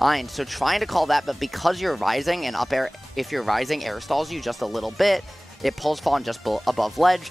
Ein. So trying to call that, but because you're rising and up air, if you're rising, air stalls you just a little bit. It pulls Fawn just above ledge.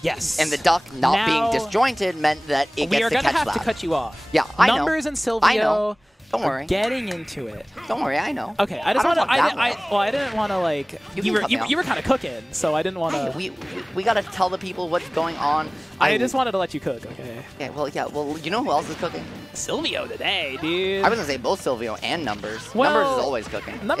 Yes. And the duck not Now- being disjointed meant that it we gets are to catch have that. to cut you off. Yeah, I know. Numbers and Silvio. I know. Don't worry. Getting into it. Don't worry, I know. Okay, I just want to. I, didn't- I, well, I didn't want to like. You You, were you, you were kind of cooking, so I didn't want to. we, we, we gotta tell the people what's going on. I just wanted to let you cook. Okay. Yeah, well, yeah, well, you know who else is cooking? Silvio today, dude. I was gonna say both Silvio and Numbers. Well, numbers is always cooking. Numbers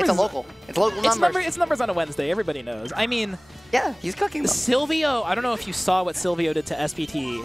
it's a is- local. It's local it's numbers. number. It's numbers on a Wednesday. Everybody knows. I mean, yeah, he's cooking them. Silvio. I don't know if you saw what Silvio did to SPT.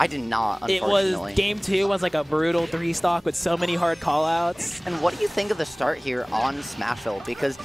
I did not, It was game two was like a brutal three stock with so many hard callouts. And what do you think of the start here on Smashville? Because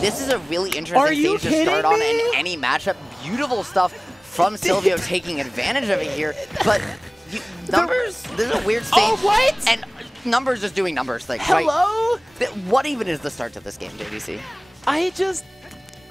this is a really interesting stage to start kidding on in any matchup. Beautiful stuff from Silvio taking advantage of it here. But you, numbers, this is a weird stage. Oh, what? And numbers just doing numbers right? Hello. Th- What even is the start to this game, JDC? I just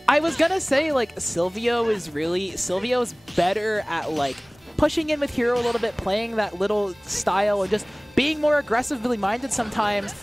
I was gonna say like Silvio is really Silvio's better at like pushing in with hero a little bit, playing that little style, and just being more aggressively minded sometimes.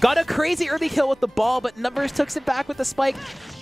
Got a crazy early kill with the ball, but numbers took it back with the spike,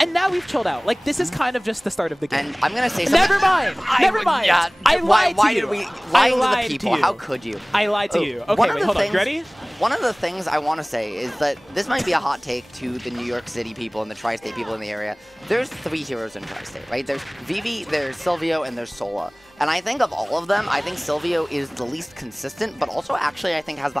and now we've chilled out. Like this is kind of just the start of the game. And I'm gonna say something. Never mind. I Never would- mind. Yeah, I why, lied why to did you. we I lying to the people? you. How could you? I lied to Oh, you. Okay, wait, hold things, on. Ready? One of the things I want to say is that this might be a hot take to the New York City people and the tri-state people in the area. There's three heroes in tri-state, right? There's Vivi, there's Silvio, and there's Sola. And I think of all of them, I think Silvio is the least consistent, but also actually I think has the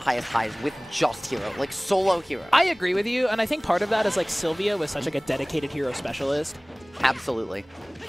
highest highs with just hero, like solo hero. I agree with you, and I think part of that is like Silvio was such like a dedicated hero specialist. Absolutely.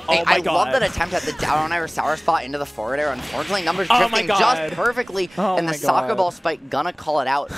Oh Hey, I love that attempt at the down air sour spot into the forward air. Unfortunately, numbers Oh drifting God. just perfectly, Oh and the soccer God. ball spike gonna call it out.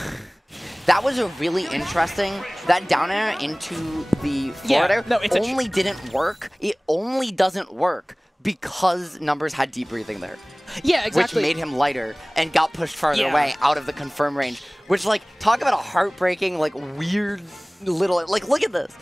That was a really interesting. That down air into the forward Yeah, air no, it's only didn't work. It only doesn't work because numbers had deep breathing there, Yeah, exactly. which made him lighter and got pushed farther Yeah. away out of the confirm range. Which, like, talk about a heartbreaking, like, weird little. Like, look at this.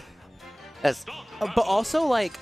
That's, Uh, but also like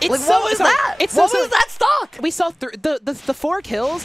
it's like, so, what was sorry, that? It's what so, was that stock? We saw th the, the the four kills.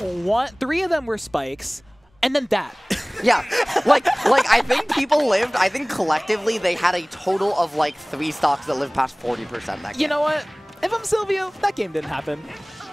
One, three of them were spikes, and then that. Yeah, like like I think people lived. I think collectively they had a total of like three stocks that lived past forty percent. That game. you know what? If I'm Silvio, that game didn't happen.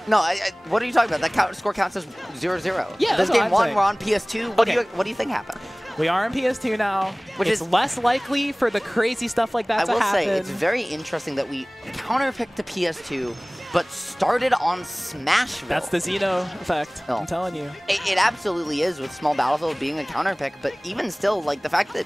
No, I, I, what are you talking about? That count, score counts as 0-0. Yeah, this game one. saying. We're on PS2. What do you what do you think happened? We are on PS2 now, Which it's is- less likely for the crazy stuff like that I to will happen. say it's very interesting that we counterpicked to PS2, but started on Smashville. That's the Xeno effect. No. I'm telling you. It, it absolutely is with Small Battlefield being a counter pick, but even still, like the fact that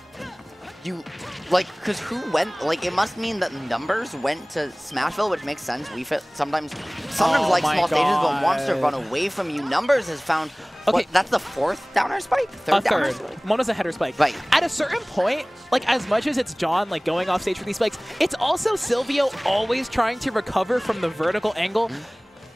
you, like, because who went, like, it must mean that numbers went to Smashville, which makes sense. Wii Fit sometimes, sometimes Oh like small stages, but wants to God. run away from you. Numbers has found, Okay. what, that's the fourth down air spike? Third a down air third. spike? One was a header spike. Right. At a certain point, like as much as it's John like going off stage for these spikes, it's also Silvio always trying to recover from the vertical angle. Mm-hmm.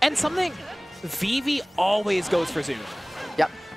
And something Vivi always goes for zoom.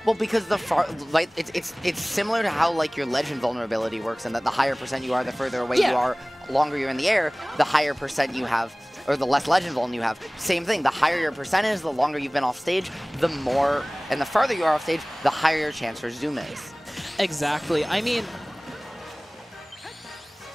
Well, because the far, like, it's it's it's similar to how like your ledge invulnerability works, and that the higher percent you are, the further away Yeah. you are, longer you're in the air, the higher percent you have, or the less ledge invuln you have. Same thing. The higher your percent is, the longer you've been off stage, the more, and the farther you are off stage, the higher your chance for zoom is. Exactly. I mean,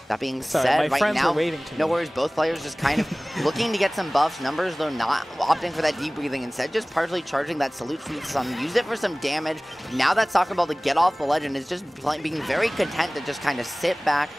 That being Sorry, said, right now, no worries. Both players just kind of looking to get some buffs. Numbers, though, not opting for that deep breathing. Instead, just partially charging that salute from some, use it for some damage. Now that soccer ball to get off the legend is just playing, being very content to just kind of sit back,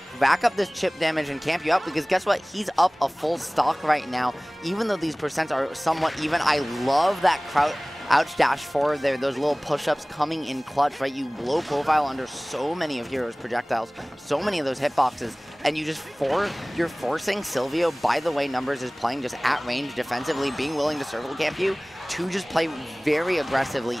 rack up this chip damage and camp you up. Because guess what? He's up a full stock right now. Even though these percents are somewhat even, I love that crowd ouch dash forward there, those little push-ups coming in clutch, right? You low profile under so many of Hero's projectiles, so many of those hitboxes, and you just for you're forcing Silvio, by the way numbers is playing just at range defensively, being willing to circle camp you, to just play very aggressively,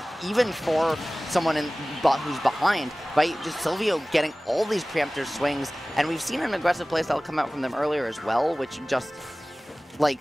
even for someone in who's behind, right? Just Silvio getting all these preemptor swings, and we've seen an aggressive playstyle come out from them earlier as well, which just like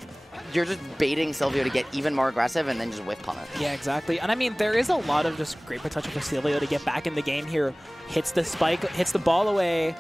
you're just baiting Silvio to get even more aggressive and then just whiff punish. yeah, exactly. And I mean, there is a lot of just great potential for Silvio to get back in the game here. Hits the spike, hits the ball away.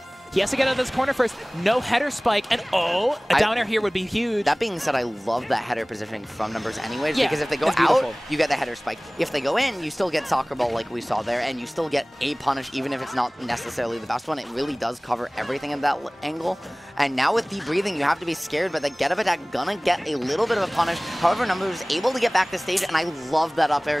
He has to get out of this corner first. No header spike, and oh, a down air here would be huge. That being said, I love that header positioning from numbers anyways, Yeah, because if they go out, you get the header spike. If they go in, you still get soccer ball like we saw there, and you still get a punish, even if it's not necessarily the best one. It really does cover everything in that angle. And now with deep breathing, you have to be scared, but the get up attack gonna get a little bit of a punish. However, numbers able to get back to stage, and I love that up air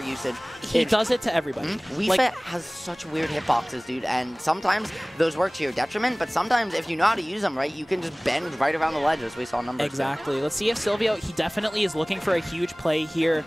usage. he It- does it to everybody. Mm-hmm. Wii Like, has such weird hitboxes, dude, and sometimes those work to your detriment, but sometimes if you know how to use them right, you can just bend right around the ledge, as we saw numbers. Exactly. Let's see if Silvio, he definitely is looking for a huge play here.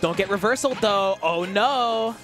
Don't get reversal though. Oh no.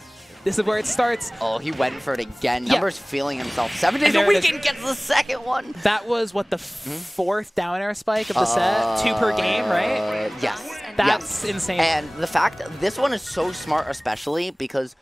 This is where it starts. Oh, he went for it again. Yeah. Numbers feeling himself. Seven days a week and gets the second one. That was what the fourth down air spike of the set, two per game, right? Uh, yes. That's yes. insane. And the fact this one is so smart, especially because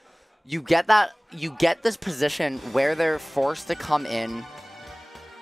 you get that you get this position where they're forced to come in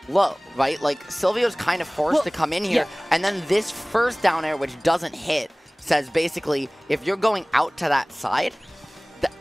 low, right? Like Silvio's kind of forced Well, to come in here, yeah. and then this first down air, which doesn't hit, says basically if you're going out to that side, th-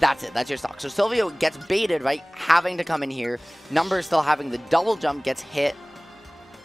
that's it. That's your stock. So Silvio gets baited, right? Having to come in here. Numbers still having the double jump gets hit,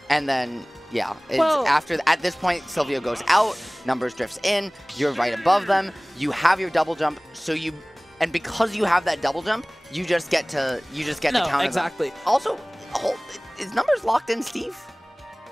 and then yeah, it's after at this point Silvio goes out. Numbers drifts in. You're right above them. You have your double jump, so you. And because you have that double jump, you just get to you just get No, to counter them. exactly. Also, hold, is numbers locked in, Steve?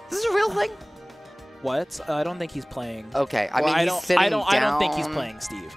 This is a real thing. What? Uh, I don't think he's playing. Okay, I Well, mean I he's don't. sitting I don't. I don't think he's playing Steve.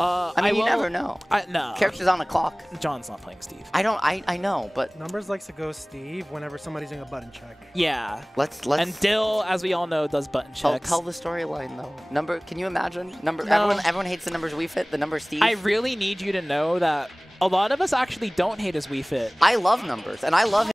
Uh, I mean, you will- never know. I, no, Characters on the clock. John's not playing Steve. I don't. I I know, but Numbers likes to go Steve whenever somebody's doing a button check. Yeah, let's let's. and Dill, as we all know, does button tell, checks. tell the storyline though. Number. Can you imagine? Number. No. Everyone. Everyone hates the numbers Wii Fit. The number Steve. I really need you to know that a lot of us actually don't hate his Wii Fit. I love numbers, and I love